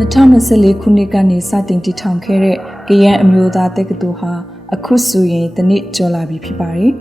2024ခုနှစ်ကနေစတင်တည်ထောင်ခဲ့တဲ့ကရန်အမျိုးသားတက္ကသိုလ်ဟာအခုဆိုရင်တစ်နှစ်ကျော်လာပြီဖြစ်ပါတယ်။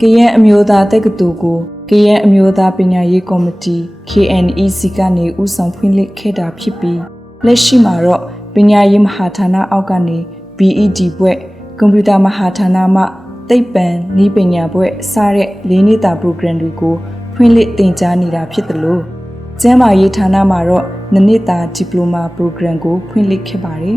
ကရန်အမျိုးသားတက္ကသိုလ်ကိုကရန်အမျိုးသားပညာရေးကော်မတီ KNEC ကနေဦးဆောင်ဖွင့်လှစ်ခဲ့တာဖြစ်ပြီးလက်ရှိမှာတော့ပညာရေးမဟာဌာနအောက်ကနေ BED ဘွဲ့ကွန်ပျူတာမဟာဌာနမှသိပ္ပံနည်းပညာဘွဲ့စတဲ့လေးနှစ်တာ program တွေကိုဖွင့်လှစ်သင်ကြားနေတာဖြစ်တယ်လို့ ကျန်းမာရေးဌာနမှာတော့နှစ်နှစ်တာဒီပလိုမာ program ကိုဖွင့်လှစ်ခဲ့ပါတယ်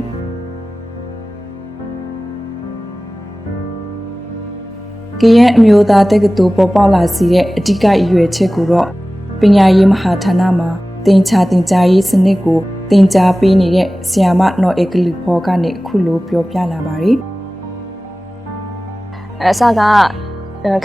။ကရန်အမျိုးသားတက္ကသိုလ်ပေါ်ပေါက်လာစီတဲ့အဓိကအရွယ်ချက်ကိုတော့ပညာရေးမဟာဌာနမှာတင်ချာတင်ကြားရေးစနစ်ကိုတင်ကြားပေးနေတဲ့ဆီယာမနော်အေကလီဖောကနေအခုလိုပြောပြလာပါတယ်။အစကအဲ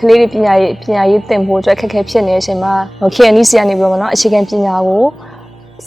ကလေးတွေပညာရေးပညာရေးသင်ဖို့အတွက်ခက်ခဲဖြစ်နေတဲ့အချိန်မှာဟို KNC ကနေပြီးတော့ဗောနော်အခြေခံပညာကို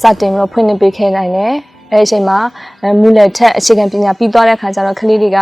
စတင်ပြီးတော့ဖွင့်လှစ်ပေးခဲ့နိုင်တယ်အဲအချိန်မှာအဲမူလထက်အခြေခံပညာပြီးသွားတဲ့အခါကျတော့ကလေးတွေက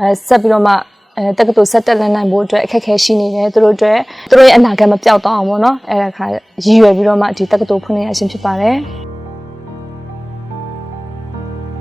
အဲဆက်ပြီးတော့မှအဲတက္ကသိုလ်ဆက်တက်လန်းနိုင်ဖို့အတွက်အခက်အခဲရှိနေတယ်သူတို့အတွက်သူတို့ရဲ့အနာဂတ်မပျောက်သွားအောင်ပေါ့နော်အဲဒါခါရည်ရွယ်ပြီးတော့မှဒီတက္ကသိုလ်ဖွင့်လှစ်ရခြင်းဖြစ်ပါတယ်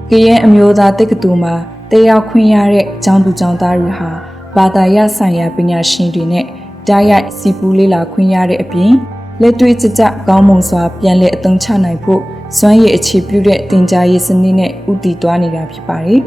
ကရင်အမျိုးသားတက္ကသိုလ်မှာတက်ရောက်ခွင့်ရတဲ့ကျောင်းသူကျောင်းသားတွေဟာ ဘာသာရပ်ဆိုင်ရာပညာရှင်တွေနဲ့ကြားရိုက်စီပူးလေ့လာခွင့်ရတဲ့အပြင်လက်တွေ့ကျကျကောင်းမွန်စွာပြန်လည်အသုံးချနိုင်ဖို့စွမ်းရည်အခြေပြုတဲ့သင်ကြားရေးစနစ်နဲ့ဥတည်တွားနေတာဖြစ်ပါတယ်။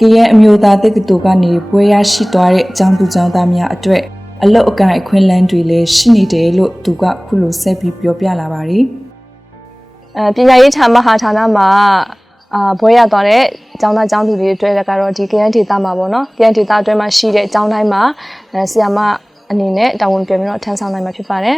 ကရင်အမျိုးသားတက္ကသိုလ်ကနေပွဲရရှိသွားတဲ့ကျောင်းသူကျောင်းသားများအတွက်အလုတ်အကန့်အခွင့်အလမ်းတွေလည်းရှိနေတယ်လို့သူကခုလိုဆက်ပြီးပြောပြလာပါတယ်။အဲပညာရေးဌာနမဟာဌာနမှာ အာဘွဲရသွားတဲ့ကျောင်းသားကျောင်းသူတွေအတွက်ကတော့ဒီ KN ဒေတာမှာပေါ့နော် KN ဒေတာအတွင်းမှာရှိတဲ့ကျောင်းတိုင်းမှာအဲဆီယာမအနေနဲ့တာဝန်ပြန်ပြီးတော့ထမ်းဆောင်နိုင်မှာဖြစ်ပါတယ်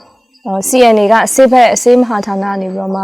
။အော် CNA ကဆေးဘက်အဆေးမဟာဌာနကနေပြီးတော့မှ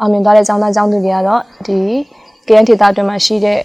အောင်မြင်သွားတဲ့ကျောင်းသားကျောင်းသူတွေကတော့ဒီ KN ဒေတာအတွင်းမှာရှိတဲ့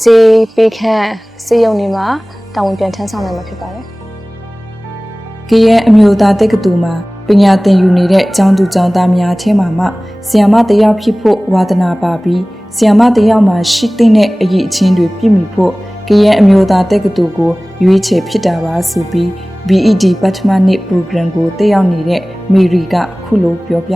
ဆေးပေးခန်းဆေးရုံတွေမှာတာဝန်ပြန်ထမ်းဆောင်နိုင်မှာဖြစ်ပါတယ်။ကရင်အမျိုးသားတက္ကသိုလ်မှာ ပညာသင်ယူနေတဲ့ကျောင်းသူကျောင်းသားများထဲမှာမှဆီယမတယောက်ဖြစ်ဖို့ဝါသနာပါပြီးဆီယမတယောက်မှာရှိတဲ့အရေးအချင်းတွေပြည့်မီဖို့ကရင်အမျိုးသားတက္ကသိုလ်ကိုရွေးချယ်ဖြစ်တာပါဆိုပြီး BED ပထမနှစ် program ကိုတက်ရောက်နေတဲ့မေရီကခုလိုပြောပြ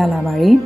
လာပါတယ်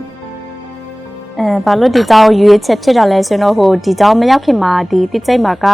အဲဘာလို့ဒီကြောင်ရွေးချက်ဖြစ်တာလဲဆိုတော့ဟိုဒီကြောင်မရောက်ခင်မှာဒီတိကျိတ်မှာက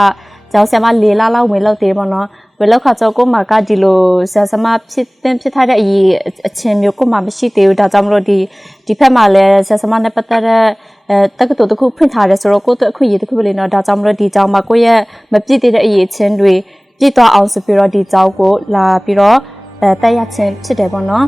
ကျောင်းဆရာမလေးလာလောက်ဝင်လောက်သေးပေါ့နော်ဝင်လောက်ခါတော့ကိုမကဒီလိုဆရာဆမဖြစ်တင်ဖြစ်ထားတဲ့အရေးအချင်းမျိုးကိုမှမရှိသေးဘူးဒါကြောင့်မလို့ဒီဒီဖက်မှာလည်းဆရာဆမနဲ့ပတ်သက်တဲ့အဲတက္ကသိုလ်တစ်ခုဖွင့်ထားတယ်ဆိုတော့ကိုယ့်အတွက်အခွင့်အရေးတစ်ခုပဲလေနော်ဒါကြောင့်မလို့ဒီကြောင်မှာကိုယ့်ရဲ့မပြည့်သေးတဲ့အရေးအချင်းတွေပြည့်သွားအောင်ဆိုပြီးတော့ဒီကြောင်ကိုလာပြီးတော့အဲတက်ရချင်းဖြစ်တယ်ပေါ့နော်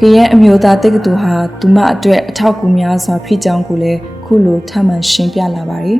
ကရင်အမျိုးသားတက္ကသိုလ်ဟာသူမအတွက်အထောက်အကူများစွာဖြစ်ကြောင်းကိုလည်းခုလိုထပ်မံရှင်းပြလာပါတယ်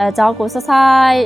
အဲเจ้าကိုဆဆိုင်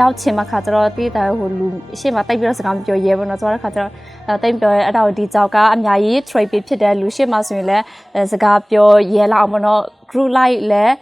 ရောက်ချင်မှခါကျတော့တီးတယ်ဟိုလူရှေ့မှာတိတ်ပြီးတော့စကားမပြောရဲဘူးเนาะဆိုတော့ခါကျတော့အဲတိတ်ပြောရဲအဲ့ဒါကိုဒီเจ้าကအများကြီး trade ပေးဖြစ်တယ်လူရှေ့မှာဆိုရင်လည်းအဲစကားပြောရဲလာအောင်ပေါ့เนาะ group like လည်း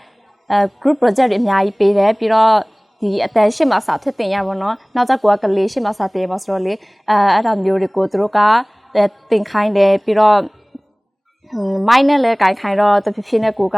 အဲ group project တွေအများကြီးပေးတယ်ပြီးတော့ဒီအတန်ရှစ်မှာစာဖြစ်တင်ရပါတော့။နောက်ကျကိုကကလေးရှစ်မှာစာတင်ပါဆိုတော့လေအဲအဲ့ဒါမျိုးတွေကိုသူတို့ကအဲတင်ခိုင်းတယ်ပြီးတော့ မိုင်းနဲ့လည်းကြိုင်ခိုင်တော့တဖြည်းဖြည်းနဲ့ကိုက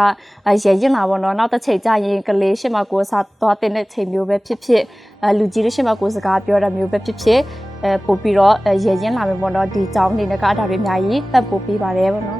ရဲရင်လာပေါ့နော်နောက်တစ်ချိန်ကျရင်ကလေးရှစ်မကိုစားသွားတဲ့ချိန်မျိုးပဲဖြစ်ဖြစ်အဲလူကြီးတွေရှစ်မကိုစကားပြောတာမျိုးပဲဖြစ်ဖြစ်အဲပို့ပြီးတော့ရဲရင်လာမယ်ပေါ့နော်ဒီကြောင်းနေနဲ့ကအဲ့ဒါတွေအများကြီးတက်ပို့ပေးပါတယ်ပေါ့နော်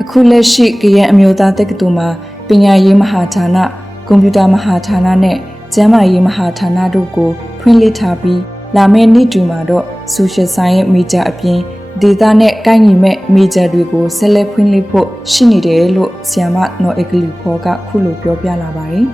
အခုလက်ရှိကရင်အမျိုးသားတက္ကသိုလ်မှာပညာရေးမဟာဌာနကွန်ပျူတာမဟာဌာနနဲ့ကျန်းမာရေးမဟာဌာနတို့ကိုဖွင့်လှစ်ထားပြီးလာမယ့်နှစ်တွင်မှာတော့ social science major အပြင် ဒေတာနဲ့ကိုက်ညီမဲ့ major တွေကိုဆက်လက်ဖွင့်လှစ်ဖို့ရှိနေတယ်လို့ဆီယမနော်အကလီဖောကခုလိုပြောပြလာပါတယ်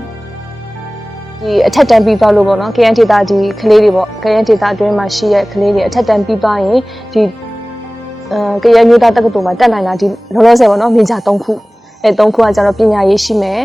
ဒီအထက်တန်းပြီးသွားလို့ပေါ့နော် KN ဒေတာဒီကလေးတွေပေါ့ KN ဒေတာအတွင်းမှာရှိတဲ့ကလေးတွေအထက်တန်းပြီးသွားရင်ဒီအဲကရမျိုးသားတက္ကသိုလ်မှာတက်နိုင်တာဒီလောလောဆယ်ပေါ့နော်မေဂျာ၃ခုအဲ၃ခုကကျတော့ပညာရေးရှိမယ်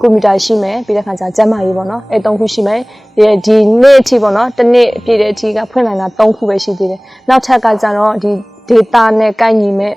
ကွန်ပျူတာရှိမယ်ပြီးတဲ့ခါကျကျန်းမာရေးပေါ့နော်အဲ၃ခုရှိမယ်ဒီဒီနေ့အထိပေါ့နော်တစ်နေ့ပြည့်တဲ့အထိကဖွင့်နိုင်တာ၃ခုပဲရှိသေးတယ်နောက်ထပ်ကကျတော့ဒီ data နဲ့ကိုက်ညီမဲ့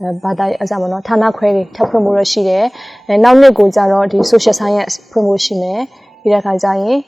အဲဘာသာရေးအစားမနော်ဌာနခွဲတွေထပ်ဖွင့်ဖို့ရရှိတယ်အဲနောက်နှစ်ကိုကျတော့ဒီ social science ဖွင့်ဖို့ရှိမယ်ပြီးတဲ့ခါကျရင်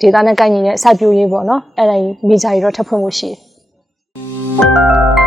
ဒီ data နဲ့ကိုက်ညီတဲ့စိုက်ပျိုးရေးပေါ့နော်အဲ့ဒါကြီး major ကြီးတော့ထပ်ဖွင့်ဖို့ရှိတယ်